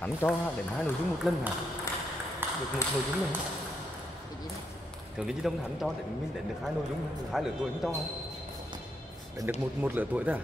hắn cho đến hai nội dung một lần hả? Được một nội dung này thường đi đông hắn cho đến mình đến được hai nội dung hai lứa tuổi hắn cho. Đến được một một lứa tuổi thôi à?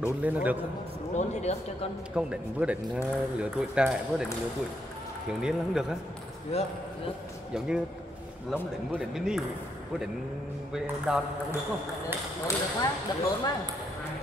Đốn lên là được. Đốn thì được cho con không đến vừa đến uh, lứa tuổi trẻ vừa đến lứa tuổi thiếu niên là không được á. Được. Được. Giống như lắm đến vừa đến mini vừa đến về đàn được không? Được. Đốn được quá được đốn quá. Anh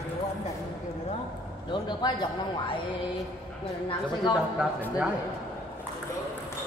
đốn được quá dòng năm ngoại Nam Sài Gòn đạp- đạp đến gái.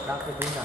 đàn cái à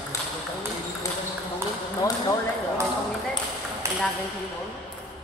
không biết đốn đốn lấy được không biết đấy anh ra bên không đốn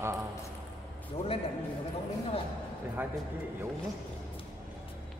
à, à. đốn lên đánh gì nó không đến các bạn thì hai cái cái yếu hết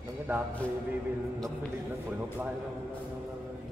nó cái đạp vì vì vì lắm vì nó phối hợp lại nó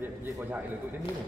dễ dễ có chạy được tôi đến đi này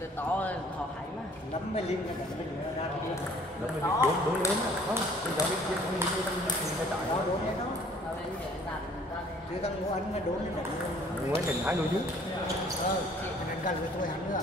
từ to họ hay mà lắm mới lim cái đánh cái nó ra thì lắm vì Đó. đốn đốn lên không thì đó biết biết biết biết cái chạy đó đốn lên đó Ở bên để anh đặt chứ của anh nó đốn lên đánh ngoài đến hai nội dung ờ anh cả lứa tuổi hắn nữa.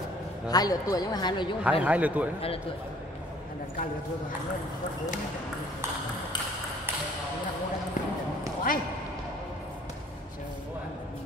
Hai lứa tuổi nhưng mà hai nội dung hai hai lứa tuổi. Hai lứa tuổi. Anh cả lứa tuổi của hắn nữa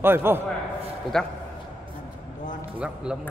nó ơi vô. Cố gắng. Cố gắng lắm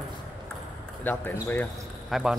đạp đến về hai bàn.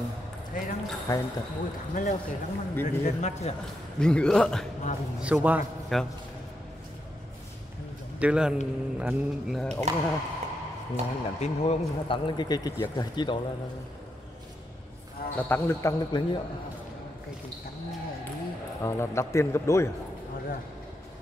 Hai em thật. Bị ngứa số ba. Dạ chứ là anh, anh ông anh nhắn tin thôi ông tăng lên cái cái cái chiếc này chỉ đó là là, là tăng lực tăng lực lên nhá cái cái tăng này đi. À, là đắt tiền gấp đôi à? Ờ ra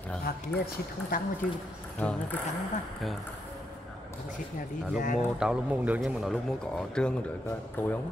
À. à kia xịt không tăng mà chứ. À. nó cái tăng quá. Xịt nhà đi à, lúc đó. mô trao lúc không được nhưng mà nói lúc mô có trương được tôi ông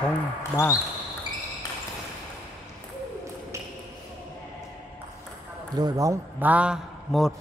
không? Ba. Đội bóng. Ba, một.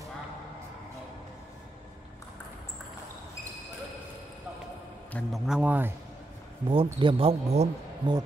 Đánh bóng ra ngoài. Bốn. Điểm bóng. Bốn, một.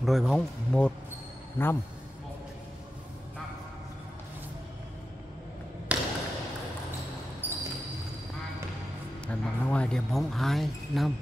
Đội bóng. Một, năm. Đánh bóng ngoài điểm bóng hai, năm.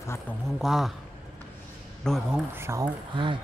Phạt bóng hôm qua. Đội bóng sáu, hai.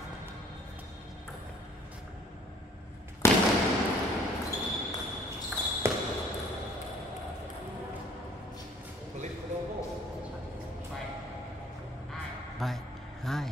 Bye. hai.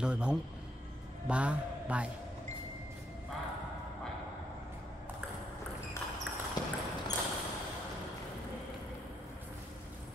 Đội bóng. Ba bảy.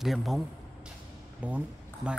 Điểm bóng. Bốn bảy.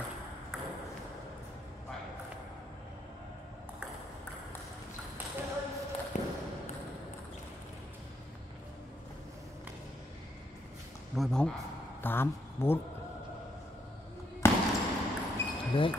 Lôi bóng. Tám bốn. Lưới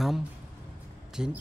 năm chín.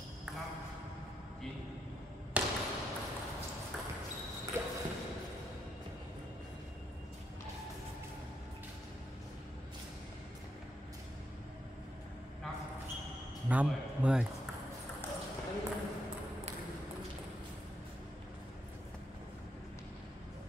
Năm mười.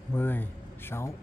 Mười sáu.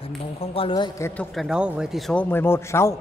Thành bóng không qua lưới, kết thúc trận đấu với tỷ số 11-6.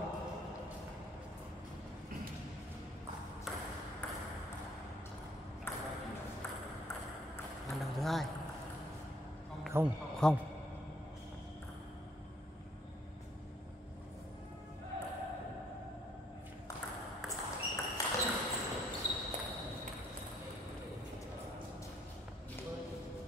Ban đầu thứ hai. Không, không.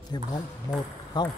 Điểm bóng 1-0.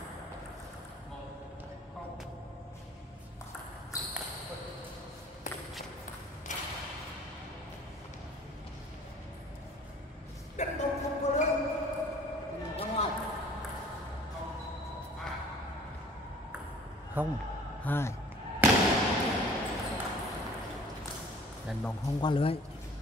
đánh bóng không qua lưới.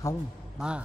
Không, ba.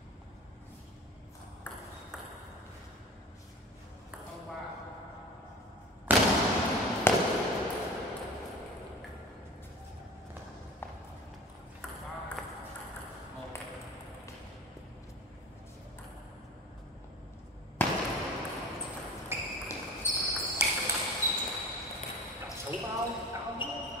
Hãy subscribe cho kênh Ghiền Mì Gõ Để không bỏ lỡ những video hấp dẫn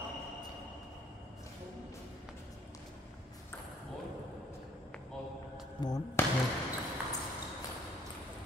4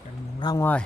đánh ra ngoài.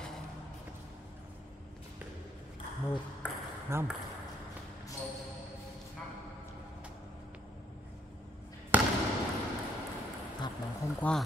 1 5 hạt bóng không qua.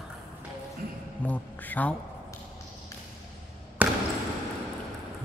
1 6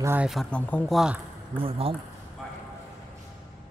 lại phạt bóng không qua. Lội bóng.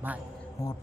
7 1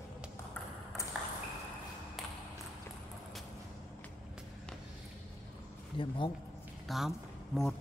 điểm hỗn tám một.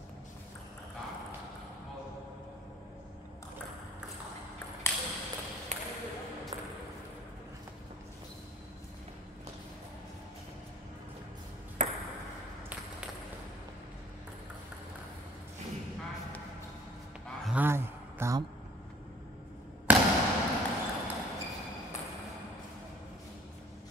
Hai tám.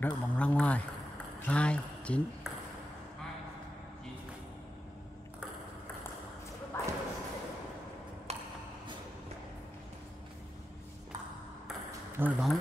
Đợi bằng răng chín. Đội bóng.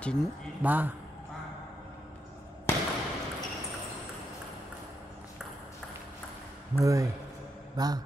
Chín ba. Mười ba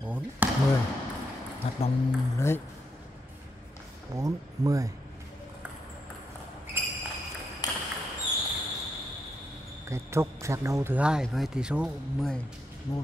bốn mười vòng lưới bốn, mười. Kết thúc sạc đấu thứ hai với tỷ số 11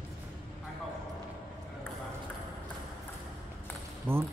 4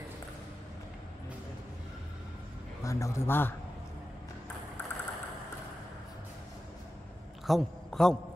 bàn đầu thứ ba. Không không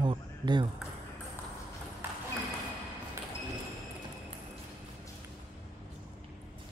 một đều.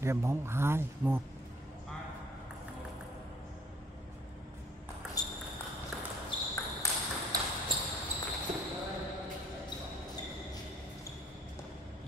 Điểm bóng hai một.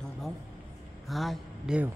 Đội bóng hai đều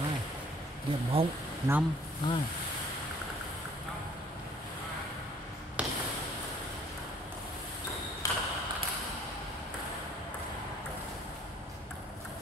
hai điểm bóng năm hai.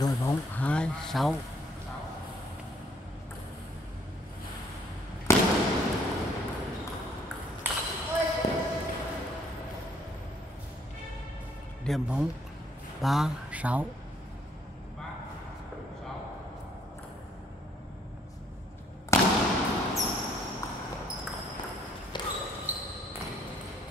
Đội bóng hai sáu. Điểm bóng ba sáu.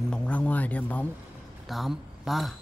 đánh bóng ra ngoài điểm bóng. 8 3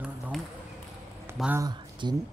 đội bóng 3 9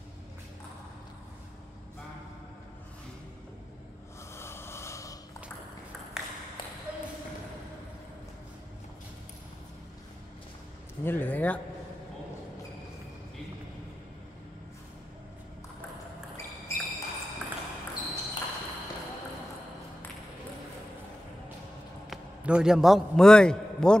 đội điểm bóng 10 4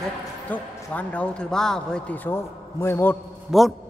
kết thúc ván đấu thứ ba với tỷ số 11 4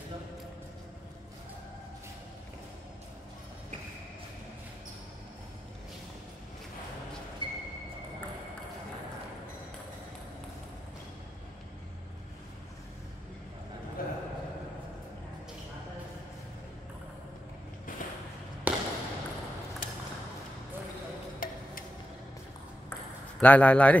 lại lại lại đi.